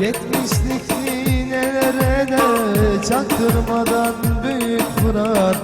Yetmişlikti nelere de çaktırmadan büyük fırat.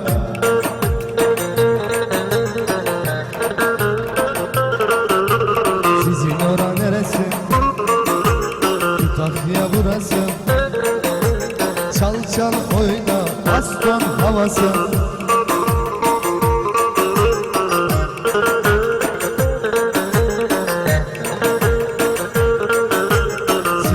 Sizin ora neresi? Kütahya burası? Çal çal oyna aslan havası.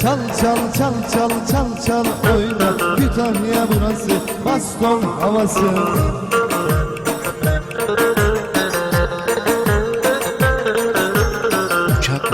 Çal çal çal çal çal çal oyna Kütahya burası Baston havası Uçak.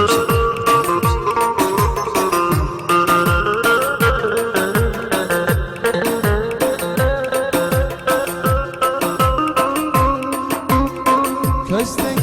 Uçak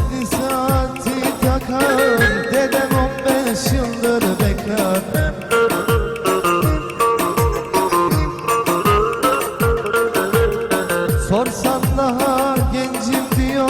Sorsan daha gencim diyor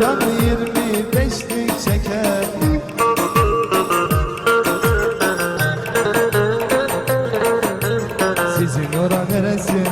Canı 25'lik çeker Sizin ora neresi?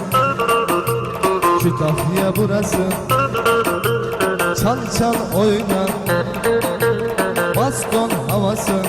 Kütahya burası Çal çal oyna Baston havası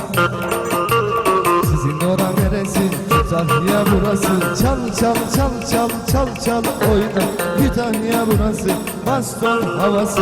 Sizin ora neresi? Kütahya burası. Çal çal çal çal çal çal oyna. Kütahya burası. Baston havası